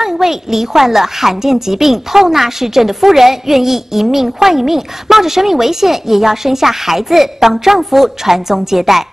上一位罹患了罕见疾病透纳氏症的妇人，愿意一命换一命，冒着生命危险也要生下孩子，帮丈夫传宗接代。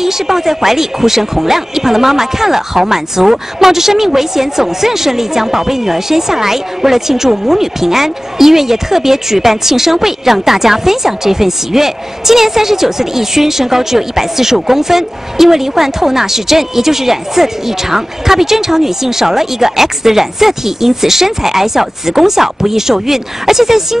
婴被医师抱在怀里，哭声洪亮。一旁的妈妈看了好满足，冒着生命危险，总算顺利将宝贝女儿生下来。为了庆祝母女平安，医院也特别举办庆生会，让大家分享这份喜悦。今年三十九岁的易勋，身高只有一百四十五公分，因为罹患透纳氏症，也就是染色体异常，她比正常女性少了一个 X 的染色体，因此身材矮小，子宫小，不易受孕，而且在心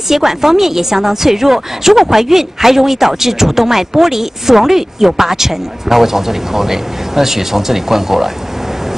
血管方面也相当脆弱。如果怀孕，还容易导致主动脉剥离，死亡率有八。成会从这里扣泪，那血从这里灌过来，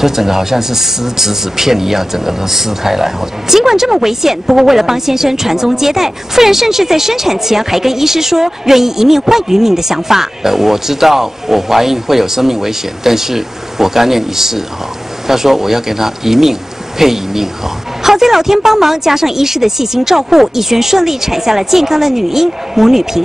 就整个好像是撕纸纸片一样，整个都撕开来。尽管这么危险，不过为了帮先生传宗接代，夫人甚至在生产前还跟医师说愿意一命换一命的想法。呃，我知道我怀孕会有生命危险，但是我甘愿一试哈。他说我要给他一命配一命哈。好在老天帮忙，加上医师的细心照顾，逸轩顺利产下了健康的女婴，母女平。